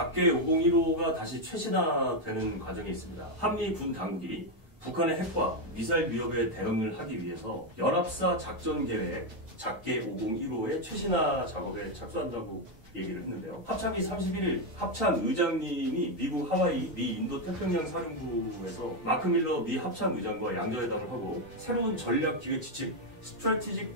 작계 5015가 다시 최신화되는 과정에 있습니다. 한미 군 당국이 북한의 핵과 미사일 위협에 대응을 하기 위해서 연합사 작전 계획 작계 5015의 최신화 작업에 착수한다고 얘기를 했는데요. 합참이 31일 합참 의장님이 미국 하와이 미 인도 태평양 사령부에서 마크 밀러 미 합참 의장과 양자회담을 하고 새로운 전략 기획 지침 Strategic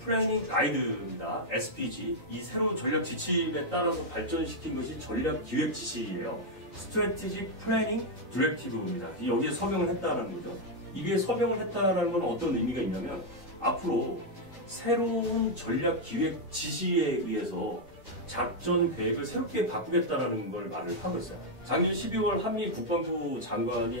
Planning Guide입니다. SPG. 이 새로운 전략 지침에 따라서 발전시킨 것이 전략 기획 지시예요. Strategic Planning Directive입니다. 여기에 서명을 했다는 거죠. 이게 서명을 했다는 건 어떤 의미가 있냐면 앞으로 새로운 전략 기획 지시에 의해서 작전 계획을 새롭게 바꾸겠다는 걸 말을 하고 있어요. 작년 12월 한미 국방부 장관이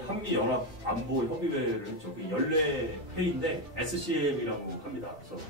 한미 연합 안보 협의회를 했죠. 그 연례 회의인데 SCM이라고 합니다. 그래서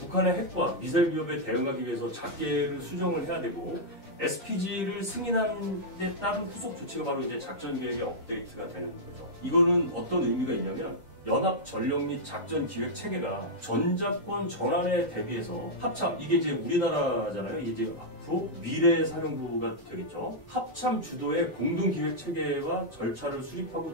북한의 핵과 미사일 위협에 대응하기 위해서 작계를 수정을 해야 되고 SPG를 승인한 데 따른 후속 조치가 바로 이제 작전 계획의 업데이트가 되는 거죠. 이거는 어떤 의미가 있냐면 연합 전력 및 작전 기획 체계가 전작권 전환에 대비해서 합참 이게 이제 우리나라잖아요. 이제 앞으로 미래 사령부가 되겠죠. 합참 주도의 공동 기획 체계와 절차를 수립하고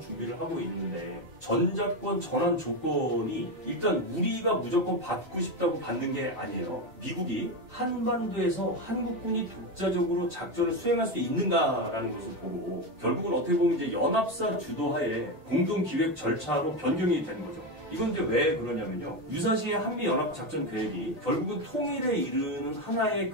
준비를 하고 있는데 전작권 전환 조건이 일단 우리가 무조건 받고 싶다고 받는 게 아니에요. 미국이 한반도에서 한국군이 독자적으로 작전을 수행할 수 있는가라는 것을 보고 결국은 어떻게 보면 이제 연합사 주도하에 공동 기획 절차로 변경이 되는 거죠. 이건 이제 왜 그러냐면요. 유사시의 한미연합작전 계획이 결국은 통일에 이르는 하나의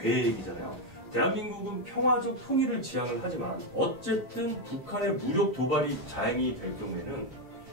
계획이잖아요. 대한민국은 평화적 통일을 지향을 하지만 어쨌든 북한의 무력 도발이 자행이 될 경우에는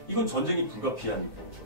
이건 전쟁이 불가피한 거죠.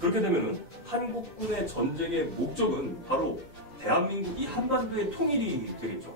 그렇게 되면은 한국군의 전쟁의 목적은 바로 대한민국 이 한반도의 통일이 되겠죠.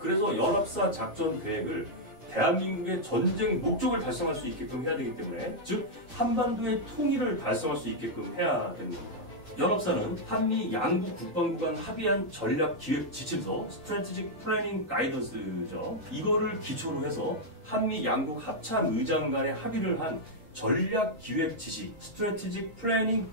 그래서 연합사 작전 계획을 대한민국의 전쟁 목적을 달성할 수 있게끔 해야 되기 때문에 즉 한반도의 통일을 달성할 수 있게끔 해야 겁니다. 연합사는 한미 양국 국방부 간 합의한 전략 기획 지침서 (Strategic Planning Guidance죠) 이거를 기초로 해서 한미 양국 합참 의장 간의 합의를 한 전략 기획 지시 (Strategic Planning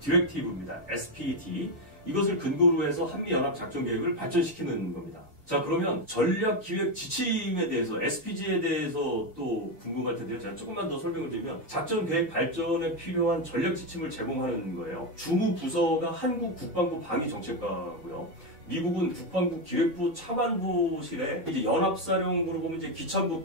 Directive입니다. SPT) 이것을 근거로 해서 한미 연합 작전 계획을 발전시키는 겁니다. 자 그러면 전략 기획 지침에 대해서 SPG에 대해서 또 궁금할 텐데요. 제가 조금만 더 설명을 드리면 작전 계획 발전에 필요한 전략 지침을 제공하는 거예요. 주무 부서가 한국 국방부 방위 정책과고요. 미국은 국방부 기획부 차관부실에 이제 연합사령부로 보면 이제 기창부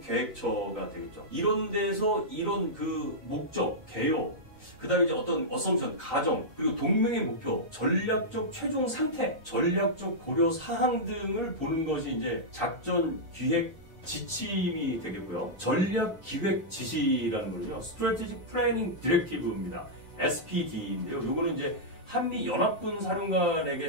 계획처가 되겠죠. 이런 데서 이런 그 목적, 개요, 그 다음에 이제 어떤 어썸션, 가정, 그리고 동맹의 목표, 전략적 최종 상태, 전략적 고려 사항 등을 보는 것이 이제 작전 기획 지침이 되겠고요. 전략 기획 지시라는 거죠. Strategic Planning Directive입니다. SPD인데요. 요거는 이제 한미 연합군 사령관에게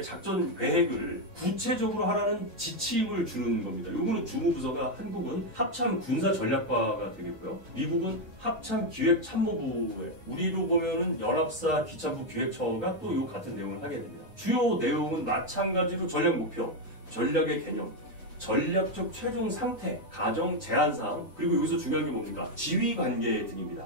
작전 계획을 구체적으로 하라는 지침을 주는 겁니다. 요거는 주무부서가 한국은 합참 군사 전략과가 되겠고요. 미국은 합참 기획 참모부에 우리로 보면은 연합사 기참부 기획처가 또 요 같은 내용을 하게 됩니다. 주요 내용은 마찬가지로 전략 목표, 전략의 개념, 전략적 최종 상태, 가정 제한사항, 그리고 여기서 중요한 게 뭡니까? 지휘 관계 등입니다.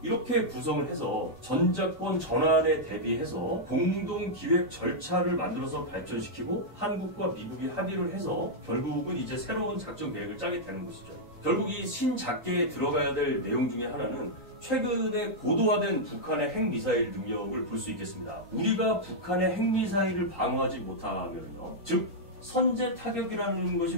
이렇게 구성을 해서 전작권 전환에 대비해서 공동 기획 절차를 만들어서 발전시키고 한국과 미국이 합의를 해서 결국은 이제 새로운 작전 계획을 짜게 되는 것이죠. 결국 이 신작계에 들어가야 될 내용 중에 하나는 최근에 고도화된 북한의 핵미사일 능력을 볼 수 있겠습니다. 우리가 북한의 핵미사일을 방어하지 못하면요. 즉, 선제 타격이라는 것이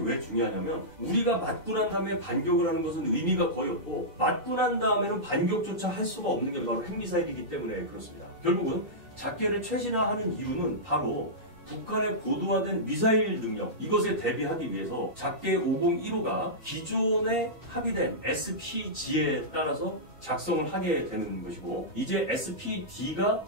왜 중요하냐면 우리가 맞고 난 다음에 반격을 하는 것은 의미가 거의 없고 맞고 난 다음에는 반격조차 할 수가 없는 게 바로 핵미사일이기 때문에 그렇습니다. 결국은 작계를 최신화하는 이유는 바로 북한의 고도화된 미사일 능력 이것에 대비하기 위해서 작계 501호가 기존에 합의된 SPG에 따라서 작성을 하게 되는 것이고 이제 SPD가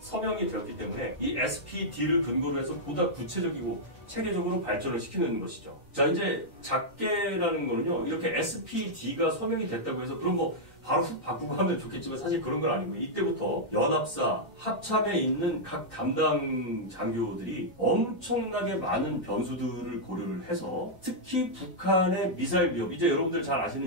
서명이 되었기 때문에 이 SPD를 근거로 해서 보다 구체적이고 체계적으로 발전을 시키는 것이죠. 자 이제 작계라는 거는요 이렇게 SPD가 서명이 됐다고 해서 그런 거 바로 훅 바꾸고 하면 좋겠지만 사실 그런 건 아니고 이때부터 연합사 합참에 있는 각 담당 장교들이 엄청나게 많은 변수들을 고려를 해서 특히 북한의 미사일 위협 이제 여러분들 잘 아시는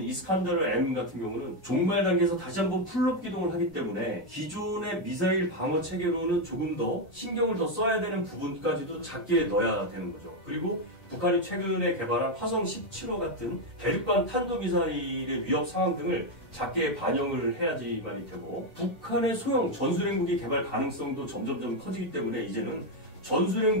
이스칸다르 M 같은 경우는 종말 단계에서 다시 한번 pull-up 기동을 하기 때문에 기존의 미사일 방어 체계로는 조금 더 신경을 더 써야 되는 부분까지도 작계에 넣어야 되는 거죠. 그리고 북한이 최근에 개발한 화성 17호 같은 대륙간 탄도미사일의 위협 상황 등을 작게 반영을 해야지만이 되고 북한의 소형 전술핵 무기 개발 가능성도 점점점 커지기 때문에 이제는 전술핵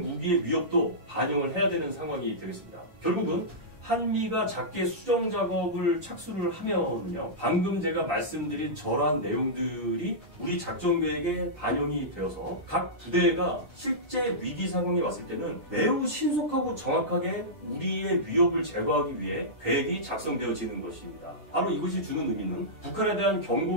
무기의 위협도 반영을 해야 되는 상황이 되겠습니다. 결국은 한미가 작게 수정 작업을 착수를 하면요. 방금 제가 말씀드린 저러한 내용들이 우리 작전 계획에 반영이 되어서 각 부대가 실제 위기 상황이 왔을 때는 매우 신속하고 정확하게 우리의 위협을 제거하기 위해 계획이 작성되어지는 것입니다. 바로 이것이 주는 의미는 북한에 대한 경고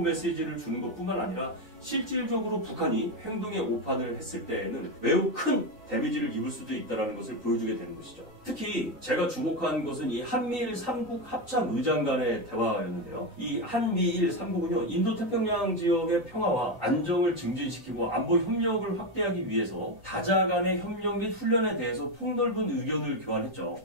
메시지를 주는 것뿐만 아니라 실질적으로 북한이 행동에 오판을 했을 때에는 매우 큰 데미지를 입을 수도 있다는 것을 보여주게 되는 것이죠. 특히 제가 주목한 것은 이 한미일 3국 합참 의장 간의 대화였는데요. 이 한미일 3국은요, 인도태평양 지역의 평화와 안정을 증진시키고 안보 협력을 확대하기 위해서 다자 간의 협력 및 훈련에 대해서 폭넓은 의견을 교환했죠.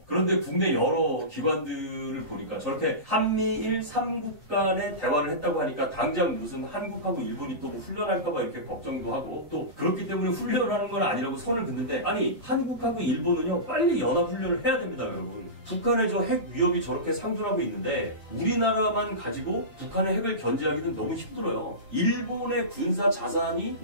그런데 국내 여러 기관들을 보니까 저렇게 한미일 3국 간의 대화를 했다고 하니까 당장 무슨 한국하고 일본이 또 훈련할까봐 이렇게 걱정도 하고 또 그렇기 때문에 훈련하는 건 아니라고 선을 긋는데 아니 한국하고 일본은요 빨리 연합훈련을 해야 됩니다 여러분 북한의 저 핵 위협이 저렇게 상존하고 있는데 우리나라만 가지고 북한의 핵을 견제하기는 너무 힘들어요 일본의 군사 자산이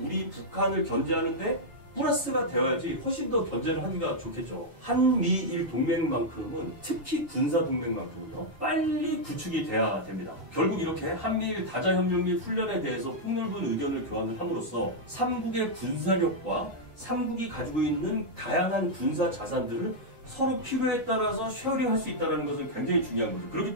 우리 북한을 견제하는데 플러스가 되어야지 훨씬 더 견제를 하기가 좋겠죠. 한미일 동맹만큼은 특히 군사 동맹만큼은요 빨리 구축이 돼야 됩니다. 결국 이렇게 한미일 다자 협력 및 훈련에 대해서 폭넓은 의견을 교환을 함으로써 삼국의 군사력과 삼국이 가지고 있는 다양한 군사 자산들을 서로 필요에 따라서 쉐어링할 수 있다는 것은 굉장히 중요한 거죠. 그렇기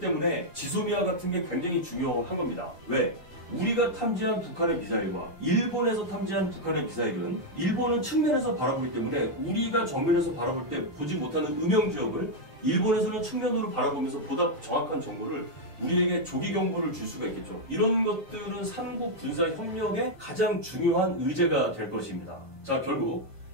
때문에 지소미아 같은 게 굉장히 중요한 겁니다. 왜? 우리가 탐지한 북한의 미사일과 일본에서 탐지한 북한의 미사일은 일본은 측면에서 바라보기 때문에 우리가 정면에서 바라볼 때 보지 못하는 음영 지역을 일본에서는 측면으로 바라보면서 보다 정확한 정보를 우리에게 조기 경보를 줄 수가 있겠죠. 이런 것들은 삼국 군사 협력의 가장 중요한 의제가 될 것입니다. 자, 결국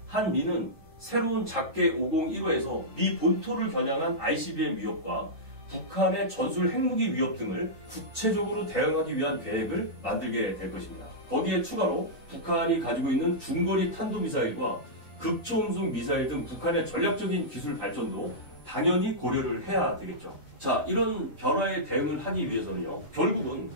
한미는 새로운 작계 501호에서 미 본토를 겨냥한 ICBM 위협과 북한의 전술 핵무기 위협 등을 구체적으로 대응하기 위한 계획을 만들게 될 것입니다. 거기에 추가로 북한이 가지고 있는 중거리 탄도미사일과 극초음속 미사일 등 북한의 전략적인 기술 발전도 당연히 고려를 해야 되겠죠. 자, 이런 변화에 대응을 하기 위해서는요, 결국은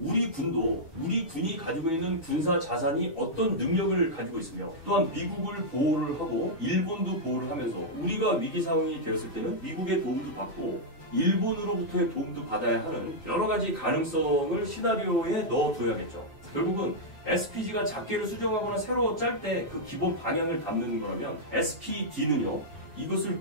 우리 군도 우리 군이 가지고 있는 군사 자산이 어떤 능력을 가지고 있으며 또한 미국을 보호를 하고 일본도 보호를 하면서 우리가 위기 상황이 되었을 때는 미국의 도움도 받고 일본으로부터의 도움도 받아야 하는 여러 가지 가능성을 시나리오에 넣어줘야겠죠. 결국은 SPG가 작게를 수정하거나 새로 짤 때 그 기본 방향을 담는 거라면 SPD는요, 이것을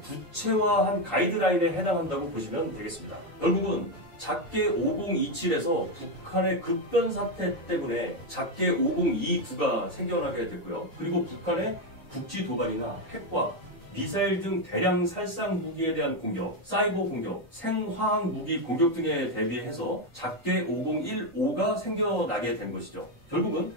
구체화한 가이드라인에 해당한다고 보시면 되겠습니다. 결국은 작게 5027에서 북한의 급변 사태 때문에 작게 5029가 생겨나게 됐고요. 그리고 북한의 국지 도발이나 핵과 미사일 등 대량 살상 무기에 대한 공격, 사이버 공격, 생화학 무기 공격 등에 대비해서 작게 5015가 생겨나게 된 것이죠. 결국은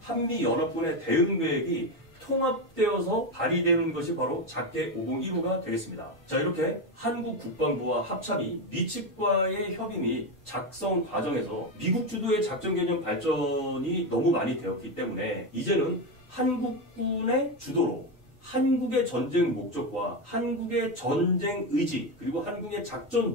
한미 연합군의 대응 계획이 통합되어서 발휘되는 것이 바로 작게 5015가 되겠습니다. 자 이렇게 한국 국방부와 합참이 미 측과의 협의 및 작성 과정에서 미국 주도의 작전 개념 발전이 너무 많이 되었기 때문에 이제는 한국군의 주도로 한국의 전쟁 목적과 한국의 전쟁 의지 그리고 한국의 작전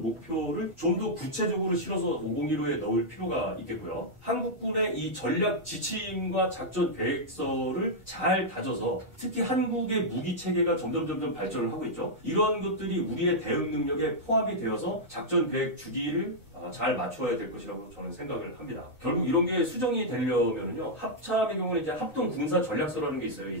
목표를 좀 더 구체적으로 실어서 5015에 넣을 필요가 있겠고요. 한국군의 이 전략 지침과 작전 계획서를 잘 다져서 특히 한국의 무기 체계가 점점 점점 발전을 하고 있죠. 이러한 것들이 우리의 대응 능력에 포함이 되어서 작전 계획 주기를 아, 잘 맞춰야 될 것이라고 저는 생각을 합니다. 결국 이런 게 수정이 되려면은요, 합참의 경우는 이제 합동 군사 전략서라는 게 있어요. 이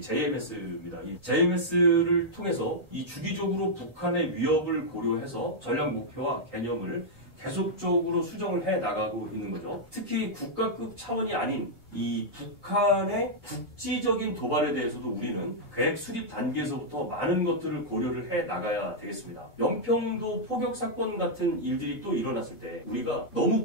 JMS입니다. 이 JMS를 통해서 이 주기적으로 북한의 위협을 고려해서 전략 목표와 개념을 계속적으로 수정을 해 나가고 있는 거죠. 특히 국가급 차원이 아닌 이 북한의 국지적인 도발에 대해서도 우리는 계획 수립 단계에서부터 많은 것들을 고려를 해 나가야 되겠습니다. 연평도 포격 사건 같은 일들이 또 일어났을 때 우리가 너무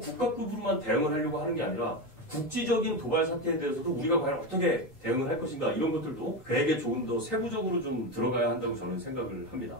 국가급으로만 대응을 하려고 하는 게 아니라 국지적인 도발 사태에 대해서도 우리가 과연 어떻게 대응을 할 것인가 이런 것들도 계획에 조금 더 세부적으로 좀 들어가야 한다고 저는 생각을 합니다.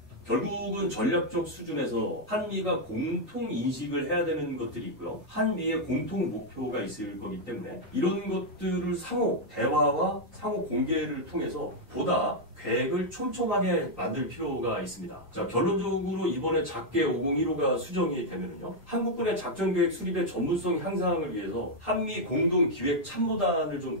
결국은 전략적 수준에서 한미가 공통 인식을 해야 되는 것들이 있고요. 한미의 공통 목표가 있을 거기 때문에 이런 것들을 상호 대화와 상호 공개를 통해서 보다 계획을 촘촘하게 만들 필요가 있습니다. 자, 결론적으로 이번에 작계 5015가 수정이 되면요. 한국군의 작전계획 수립의 전문성 향상을 위해서 한미 공동 기획 참모단을 좀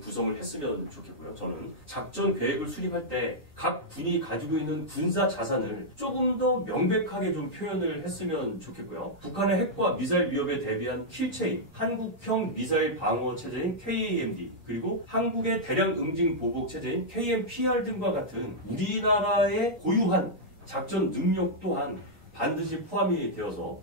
구성을 했으면 좋겠고요. 저는 작전 계획을 수립할 때 각 군이 가지고 있는 군사 자산을 조금 더 명백하게 좀 표현을 했으면 좋겠고요. 북한의 핵과 미사일 위협에 대비한 킬체인, 한국형 미사일 방어 체제인 KAMD, 그리고 한국의 대량 응징 보복 체제인 KMPR 등과 같은 우리나라의 고유한 작전 능력 또한 반드시 포함이 되어서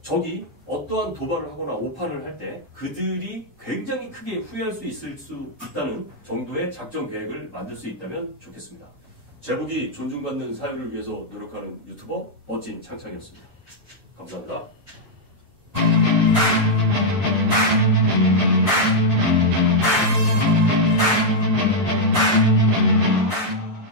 적이 어떠한 도발을 하거나 오판을 할 때 그들이 굉장히 크게 후회할 수 있을 수 있다는 정도의 작전 계획을 만들 수 있다면 좋겠습니다. 제복이 존중받는 사회를 위해서 노력하는 유튜버 멋진 창창이었습니다. 감사합니다.